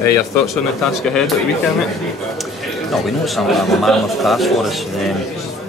Uh, your thoughts on the task ahead at the weekend, mate? No, we know it's a, a mammoth task for us. Um,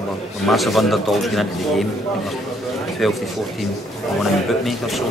we're, we're massive underdogs going into the game. I think we're 12 to 14 one in the bookmaker, so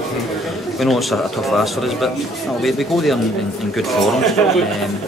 we know it's a, a tough ask for us, but no, we, we go there in, in, in good form. Um,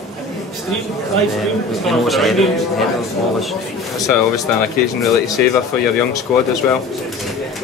uh, obviously an occasion really to savour for your young squad as well.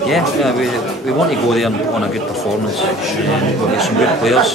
Yeah, yeah we, we want to go there and on a good performance. We've got some good players.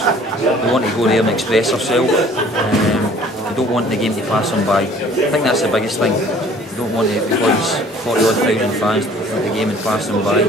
We want to go there and express ourselves. Um, we don't want the game to pass them by. I think that's the biggest thing. We don't want to, because 40 odd thousand fans, let the game and pass them by.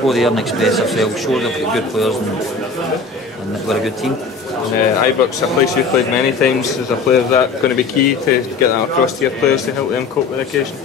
Go there and express ourselves, show got good players and, and we're a good team. Uh, Ibrox, a place you've played many times, is a player that going to be key to get that across to your players to help them cope with the occasion?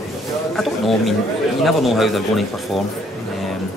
I don't know. I mean, you never know how they're going to perform. Um,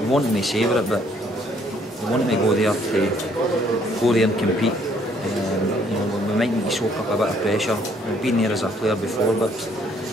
we want them to savour it, but we want them to go there to go there and compete. Um, you know, we might need to soak up a bit of pressure. We've been there as a player before, but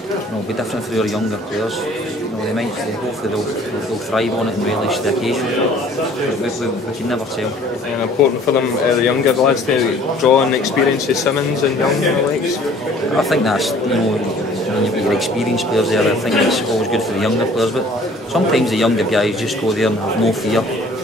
know, be different for our younger players. You know, they might, they, hopefully they'll, they'll thrive on it and relish the occasion. But we, we, we can never tell. And important for them, uh, the younger lads, to draw on the experience of Simmons and Young and. I think that's, you know, when you've got your experienced players there, I think it's always good for the younger players. But sometimes the younger guys just go there and have no fear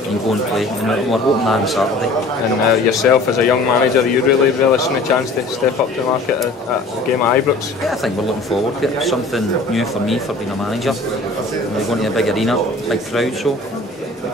and go and play. And we're, hoping that on Saturday. And uh, yourself as a young manager, are you really relishing the chance to step up to the market at, at a game at Ibrox? Yeah, I think we're looking forward to it. Something new for me for being a manager. We're going to a big arena, big crowd, so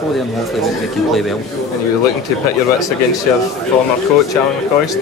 go there and hopefully we, we can play well. And you're looking to pit your wits against your former coach, Ally McCoist?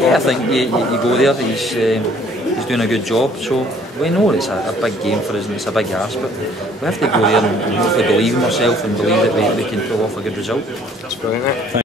Yeah, I think you, you, you go there, he's, um, he's doing a good job, so we know it's a, a, big game for us and it's a big ask, but we have to go there and, hopefully believe in ourselves and believe that we, we can pull off a good result. That's brilliant, mate.